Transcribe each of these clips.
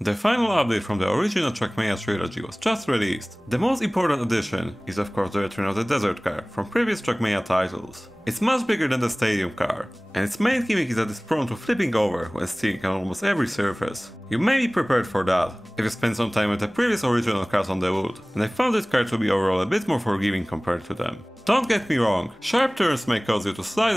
The final update from the original Trackmania trilogy was just released. The most important addition is of course the return of the desert car from previous Trackmania titles. It's much bigger than the stadium car, and its main gimmick is that it's prone to flipping over when steering on almost every surface. You may be prepared for that, if you spend some time with the previous original cars on the wood, and I found this car to be overall a bit more forgiving compared to them. Don't get me wrong, sharp turns may cause you to slide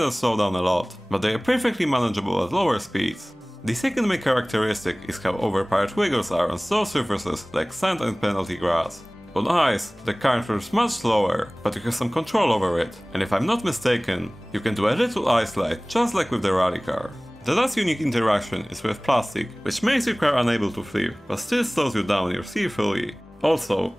or slow down a lot, but they are perfectly manageable at lower speeds. The second main characteristic is how overpowered wiggles are on slow surfaces like sand and penalty grass. On ice, the car turns much slower, but you have some control over it, and if I'm not mistaken, you can do a little ice slide just like with the rally car. The last unique interaction is with plastic, which makes your car unable to flip, but still slows you down your steer fully. Also,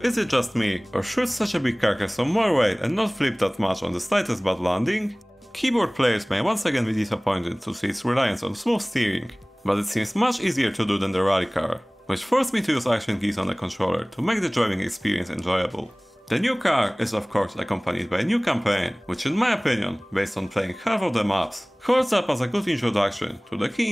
is it just me, or should such a big car have some more weight and not flip that much on the slightest bad landing? Keyboard players may once again be disappointed to see its reliance on smooth steering, but it seems much easier to do than the rally car, which forced me to use action keys on the controller to make the driving experience enjoyable. The new car is of course accompanied by a new campaign, which in my opinion, based on playing half of the maps, holds up as a good introduction to the key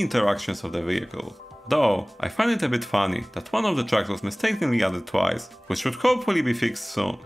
interactions of the vehicle. Though, I find it a bit funny that one of the tracks was mistakenly added twice, which should hopefully be fixed soon.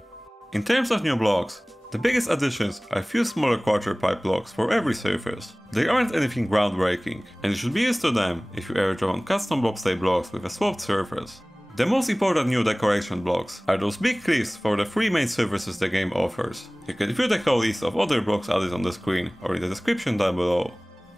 In terms of new blocks, the biggest additions are a few smaller quarter pipe blocks for every surface. They aren't anything groundbreaking, and you should be used to them if you ever draw on custom bobsleigh blocks with a swapped surface. The most important new decoration blocks are those big cliffs for the three main surfaces the game offers. You can view the whole list of other blocks added on the screen or in the description down below.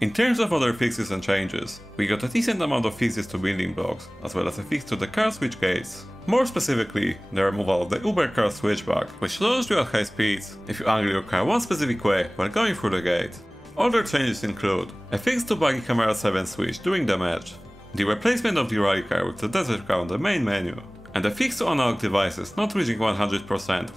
In terms of other fixes and changes, we got a decent amount of fixes to building blocks, as well as a fix to the car switch gates. More specifically, the removal of the Uber car switch bug, which allows you at high speeds if you angle your car one specific way when going through the gate. Other changes include a fix to buggy camera 7 switch during the match, the replacement of the rally car with the desert car on the main menu, and a fix to analog devices not reaching 100%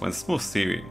when smooth steering.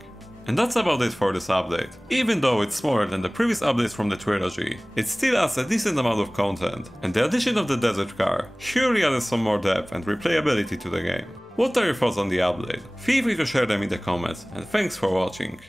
And that's about it for this update. Even though it's smaller than the previous updates from the trilogy, it still adds a decent amount of content, and the addition of the desert car surely added some more depth and replayability to the game. What are your thoughts on the update? Feel free to share them in the comments, and thanks for watching.